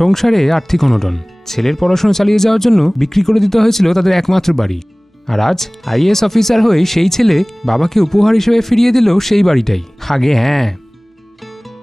সংসারে আর্থিক অনটন। ছেলের পড়াশোনা চালিয়ে যাওয়ার জন্য বিক্রি করে দিতে হয়েছিল তাদের একমাত্র বাড়ি। আর আজ আইএস অফিসার হয়ে সেই ছেলে বাবাকে উপহার হিসেবে ফিরিয়ে দিল সেই বাড়িটাই। আগে হ্যাঁ।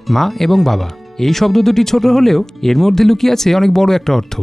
মা এবং বাবা, এই শব্দ দুটি ছোট হলেও এর মধ্যে লুকিয়ে আছে অনেক বড় একটা অর্থ।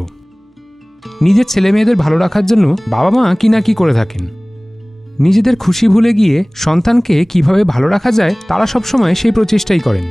নিজের ছেলে মেয়েদের ভালো রাখার জন্য বাবা মা কি না কি করে থাকেন। নিজেদের খুশি ভুলে গিয়ে সন্তানকে কীভাবে ভালো রাখা যায় তারা সবসময় সেই প্রচেষ্টাই করেন।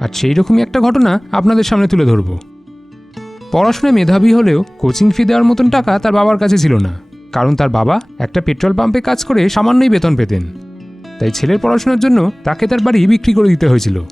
আর সেই রকমই একটা ঘটনা আপনাদের সামনে তুলে ধরব। পড়াশোনায় মেধাবী হলেও কোচিং ফি দেওয়ার মতন টাকা তার বাবার কাছে ছিল না। কারণ তার বাবা একটা পেট্রোল পাম্পে কাজ করে সামান্যই বেতন পেতেন। তাই ছেলের পড়াশোনার জন্য তাকে তার বাড়ি বিক্রি করে দিতে হয়েছিল।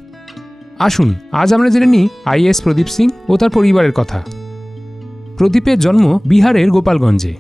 আসুন, আজ আমরা জেনে নিই আইএস প্রদীপ সিং ও তার পরিবারের কথা। প্রদীপের জন্ম বিহারের গোপালগঞ্জে।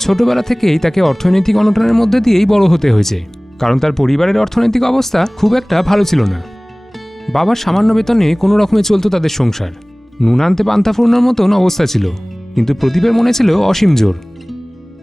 ছোটবেলা থেকেই তাকে অর্থনৈতিক অনটনের মধ্যে দিয়েই বড় হতে হয়েছে। কারণ তার পরিবারের অর্থনৈতিক অবস্থা খুব একটা ভালো ছিল না। বাবার সামান্য বেতনে কোনো রকমে চলতো তাদের সংসার। নুন আনতে পান্তা ফুরনোর মতন অবস্থা ছিল, কিন্তু প্রদীপের মনে ছিল অসীম জোর।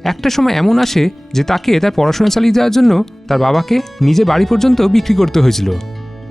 একটা সময় এমন আসে যে তাকে তার পড়াশোনা চালিয়ে যাওয়ার জন্য তার বাবাকে নিজে বাড়ি পর্যন্ত বিক্রি করতে হয়েছিল।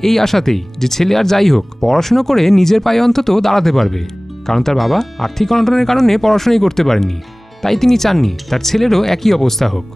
এই আশাতেই যে ছেলে আর যাই হোক, পড়াশোনা করে নিজের পায়ে অন্তত দাঁড়াতে পারবে, কারণ তার বাবা আর্থিক অনটনের কারণে পড়াশোনাই করতে পারেননি। তাই তিনি চাননি তার ছেলেরও একই অবস্থা হোক।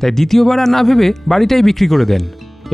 তাই দ্বিতীয়বার আর না ভেবে বাড়িটাই বিক্রি করে দেন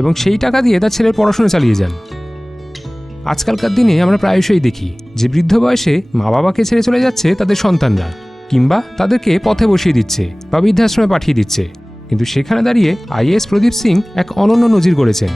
এবং সেই টাকা দিয়ে তার ছেলের পড়াশোনা চালিয়ে যান। আজকালকার দিনে আমরা প্রায়শই দেখি যে বৃদ্ধ বয়সে মা বাবাকে ছেড়ে চলে যাচ্ছে তাদের সন্তানরা, কিংবা তাদেরকে পথে বসিয়ে দিচ্ছে বা বৃদ্ধাশ্রমে পাঠিয়ে দিচ্ছে। কিন্তু সেখানে দাঁড়িয়ে আইএস প্রদীপ সিং এক অনন্য নজির গড়েছেন।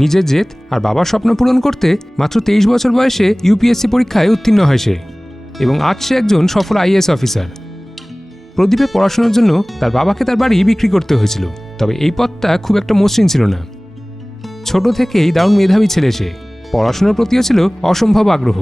নিজের জেদ আর বাবার স্বপ্ন পূরণ করতে মাত্র তেইশ বছর বয়সে ইউপিএসসি পরীক্ষায় উত্তীর্ণ হয় সে, এবং আজ সে একজন সফল আইএস অফিসার। প্রদীপের পড়াশোনার জন্য তার বাবাকে তার বাড়ি বিক্রি করতে হয়েছিল, তবে এই পথটা খুব একটা মসৃণ ছিল না। ছোট থেকেই দারুণ মেধাবী ছেলে সে। পড়াশোনার প্রতিও ছিল অসম্ভব আগ্রহ,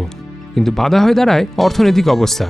কিন্তু বাধা হয়ে দাঁড়ায় অর্থনৈতিক অবস্থা।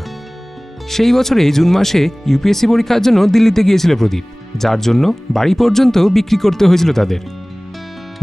সেই বছরে জুন মাসে ইউপিএসসি পরীক্ষার জন্য দিল্লিতে গিয়েছিল প্রদীপ, যার জন্য বাড়ি পর্যন্ত বিক্রি করতে হয়েছিল তাদের।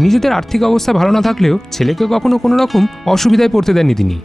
নিজেদের আর্থিক অবস্থা ভালো না থাকলেও ছেলেকে কখনো কোনো রকম অসুবিধায় পড়তে দেননি তিনি।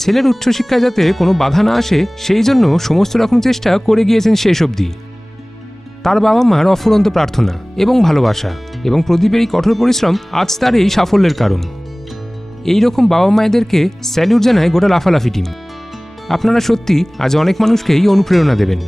ছেলের উচ্চশিক্ষায় যাতে কোনো বাধা না আসে, সেই জন্য সমস্ত রকম চেষ্টা করে গিয়েছেন শেষ অবধি। তার বাবা মার অফুরন্ত প্রার্থনা এবং ভালোবাসা এবং প্রদীপের এই কঠোর পরিশ্রম আজ তার এই সাফল্যের কারণ। এই রকম বাবা মায়েদেরকে স্যালিউট জানায় গোটা লাফালাফি টিম। আপনারা সত্যি আজ অনেক মানুষকেই অনুপ্রেরণা দেবেন।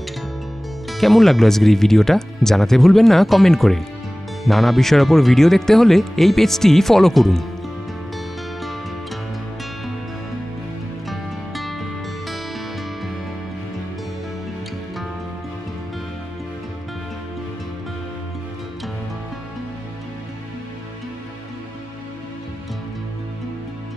কেমন লাগল আজকের এই ভিডিওটা? জানাতে ভুলবেন না, কমেন্ট করে। নানা বিষয়ের ওপর ভিডিও দেখতে হলে এই পেজটি ফলো করুন।